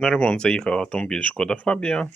На ремонт заїхав автомобіль Шкода Фабія.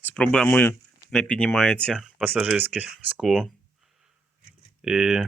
З проблемою не піднімається пасажирське скло. І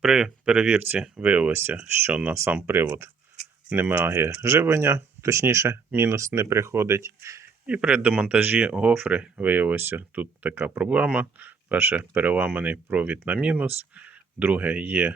при перевірці виявилося, що на сам привод немає живлення, точніше, мінус не приходить. І при демонтажі гофри виявилося тут така проблема. Перше, переламаний провід на мінус. Друге, є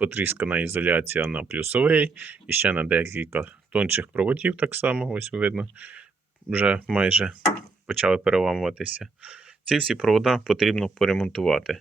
потріскана ізоляція на плюсовий. І ще на декілька тончих проводів так само, ось видно, вже майже почали переламуватися. Ці всі провода потрібно поремонтувати.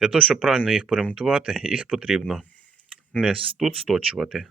Для того, щоб правильно їх поремонтувати, їх потрібно не тут сточувати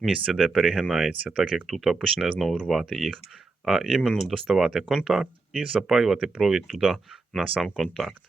місце, де перегинається, так як тут почне знову рвати їх, а іменно доставати контакт і запаювати провід туди на сам контакт.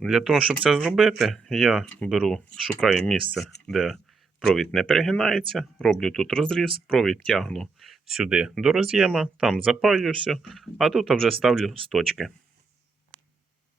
Для того, щоб це зробити, я беру, шукаю місце, де провід не перегинається, роблю тут розріз, провід тягну сюди до роз'єма, там запаюся, а тут вже ставлю сточки.